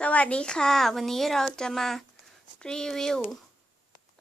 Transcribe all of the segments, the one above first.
สวัสดีค่ะ วันนี้เราจะมารีวิว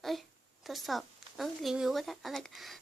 เอ้ย ทดสอบ เออรีวิวก็ได้อะไร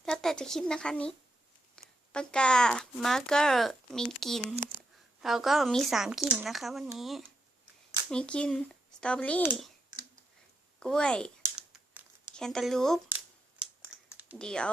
แล้วแต่จะคิดนะคะนี้ ปากกา มาร์กเกอร์ มีกลิ่น เราก็มีสามกลิ่นนะคะ วันนี้ มีกลิ่นสตรอเบอรี่ กล้วย แคนตาลูป เดี๋ยว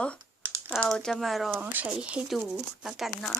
เราจะมาลองใช้ให้ดูแล้วกันเนาะ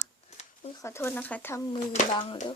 ขอโทษนะคะทำมือบังแล้ว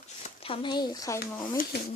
ทำให้ใครมองไม่เห็น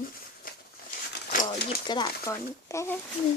ขอหยิบกระดาษก่อนแป๊บนึง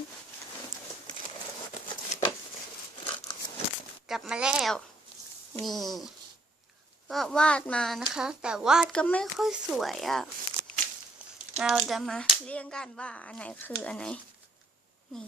กลับมาแล้ว นี่ก็วาดมานะคะ แต่วาดก็ไม่ค่อยสวยอะ่ะ เราจะมาเรียงกันว่าอันไหนคืออันไหน นี่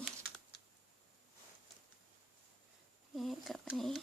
นี่กับอันนี้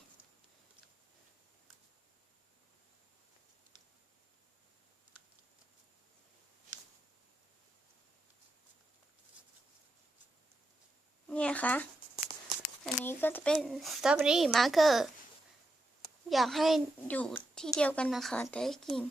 เนี่ยค่ะอันนี้ก็จะเป็นสตรอเบอรี่มาร์เกอร์อยากให้อยู่ที่เดียวกันนะคะแต่ได้กิน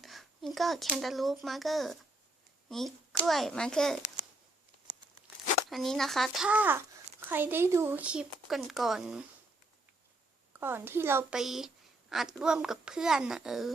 นี่ก็แคนตาลูปมาร์เกอร์นี่กล้วยมาร์เกอร์อันนี้นะคะถ้าใครได้ดูคลิปก่อนก่อน ก่อนที่เราไปอัดร่วมกับเพื่อนนะเออ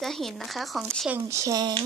จะเห็นนะคะของแฉ่งแฉง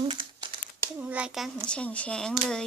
เป็นรายการของแฉ่งแฉงเลย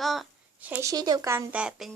ก็ ใช้ชื่อเดียวกันแต่เป็น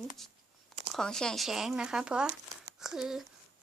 ของแฉ่งแฉงนะคะ เพราะว่าคือ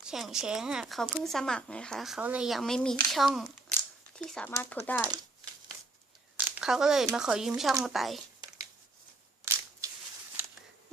แฉ่งแฉงอะเขาเพิ่งสมัครนะคะ เขาเลยยังไม่มีช่องที่สามารถโพสได้ เขาก็เลยมาขอยืมช่องเราไป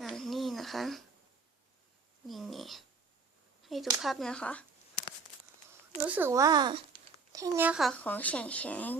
อ่านี่นะคะ นี่นี่ให้ดูภาพนะคะ รู้สึกว่าแท่เนี้ยค่ะของแฉ่งแฉง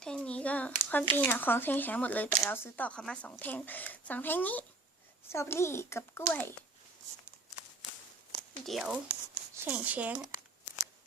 แท่งนี้ก็ความจริงอะของแท่งแฉงหมดเลยแต่เราซื้อต่อเขามาสองแท่งสองแท่งนี้สตรอเบอรี่กับกล้วย เดี๋ยวแฉ่งแฉง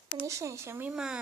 วันนี้แฉ่งแฉงไม่มา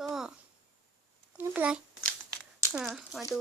ก็ไม่เป็นไรมาดู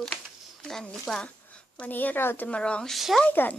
กันดีกว่า วันนี้เราจะมาลองใช้กัน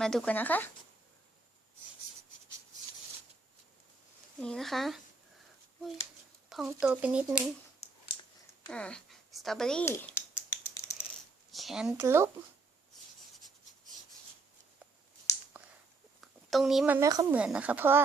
มาดูกันนะคะ นี่นะคะ พองตัวไปนิดนึง อ่า สตรอเบอรี่ แคนตาลูป ตรงนี้มันไม่ค่อยเหมือนนะคะ เพราะว่า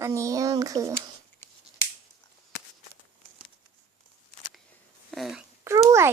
อันนี้มันคืออ่ากล้วย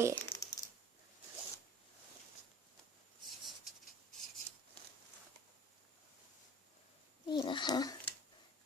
นี่นะคะ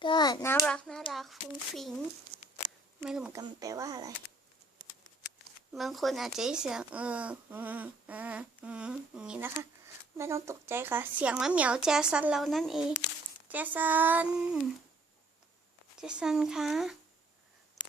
ก็น่ารักน่ารัก ฟิง ไม่รู้เหมือนกันแปลว่าอะไร บางคนอาจจะได้เสียงเอออืมอ่าอืมอย่างนี้นะคะ ไม่ต้องตกใจค่ะ เสียงมะเหมียวแจสันเรานั่นเอง แจสัน แจสันคะ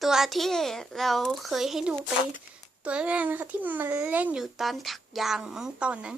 ตัวที่เราเคยให้ดูไปตัวแรกนะคะ ที่มันเล่นอยู่ตอนถักยางมั้งตอนนั้น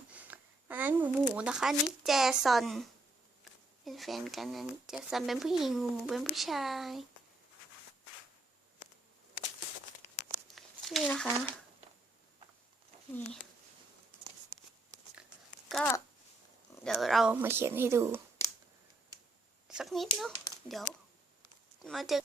อันนั้นหมูนะคะนี่แจซอนเป็นแฟนกันนั้นแจซอนเป็นผู้หญิงหมูเป็นผู้ชาย นี่นะคะ นี่ ก็เดี๋ยวเรามาเขียนให้ดู สักนิดเนาะเดี๋ยว มาเจอ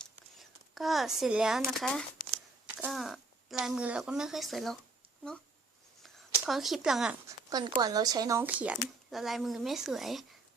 ก็เสร็จแล้วนะคะ ก็ลายมือเราก็ไม่ค่อยสวยหรอกเนาะพราะคลิปหลังอะก่อนๆเราใช้น้องเขียนแล้วลายมือไม่สวย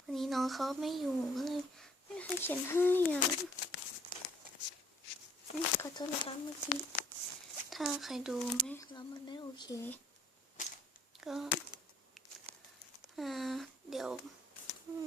วันนี้น้องเขาไม่อยู่ก็เลยไม่มีใครเขียนให้อะขอโทษนะคะเมื่อกี้ ถ้าใครดูไม่แล้วมันไม่โอเค ก็อ่าเดี๋ยว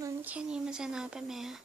มันแค่นี้มันจะน้อยไปไหมอะ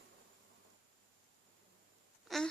อะ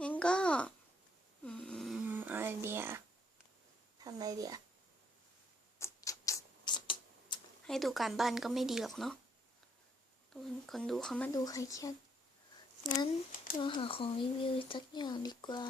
งั้นก็ อืมอะไรเดียทำอะไรเดียให้ดูการบ้านก็ไม่ดีหรอกเนาะคนคนดูเขามาดูใครเครียดงั้นเราหาของรีวิวสักอย่างดีกว่า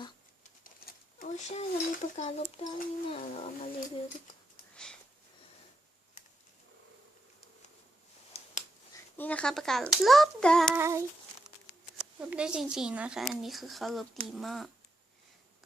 โอ้ใช่เรามีปากกาลบได้นี่นะเราเอามารีวิวดีกว่านี่นะคะประกาศลบได้ลบได้จริงๆนะคะ อันนี้คือเขาลบดีมาก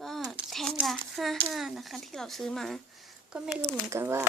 ก็แท่งละห้าห้านะคะ ที่เราซื้อมา ก็ไม่รู้เหมือนกันว่า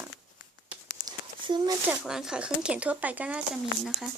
ซื้อมาจากร้านขายเครื่องเขียนทั่วไปก็น่าจะมีนะคะ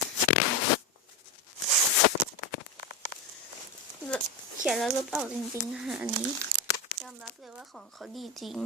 เขียนแล้วลบออกจริงๆนะคะอันนี้ อมรับเลยว่าของเขาดีจริง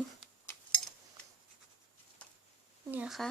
เนี่ยค่ะ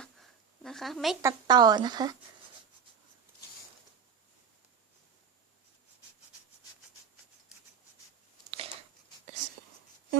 นะคะ ไม่ตัดต่อนะคะ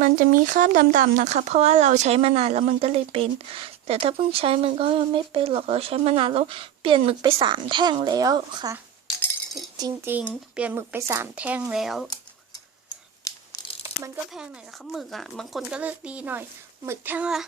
มันจะมีคราบดำๆนะคะ เพราะว่าเราใช้มานานแล้วมันก็เลยเป็น แต่ถ้าเพิ่งใช้มันก็ยังไม่เป็นหรอกเราใช้มานานแล้วเปลี่ยนหมึกไปสามแท่งแล้วค่ะ จริงๆ เปลี่ยนหมึกไปสามแท่งแล้ว มันก็แพงหน่อยนะคะหมึกอะบางคนก็เลือกดีหน่อย หมึกแท่งละ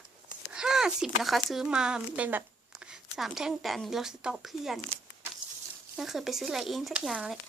ห้าสิบนะคะ ซื้อมาเป็นแบบสามแท่งแต่อันนี้เราซื้อต่อเพื่อนไม่เคยไปซื้ออะไรเองสักอย่างเลย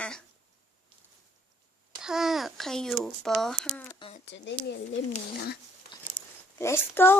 นะถ้าใครอยู่ป .5 อาจจะได้เรียนเล่มนี้นะ let's go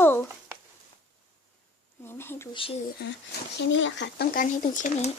อันนี้ไม่ให้ดูชื่ออะแค่นี้แหละค่ะ ต้องการให้ดูแค่นี้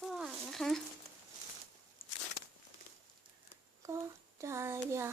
ก็นะคะ ก็จะอะไรเดียว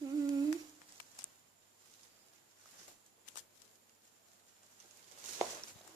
อืม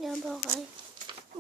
อยากบอกอะไร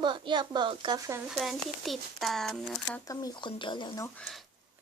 บอกอยากบอกกับแฟนๆที่ติดตามนะคะ ก็มีคนเดียวแล้วเนาะ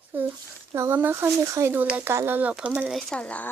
คือเราก็ไม่ค่อยมีใครดูรายการเราหรอกเพราะมันไร้สาระ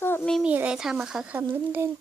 ก็ไม่มีอะไรทำอะค่ะคำเล่นเล่น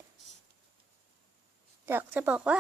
อยากจะบอกว่า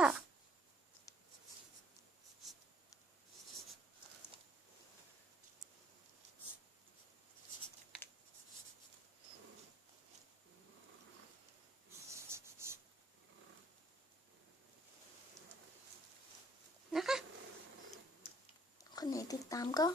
คนไหนติดตามก็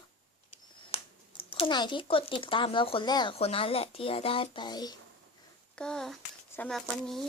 คนไหนที่กดติดตามเราคนแรกคนนั้นแหละที่จะได้ไป ก็สำหรับวันนี้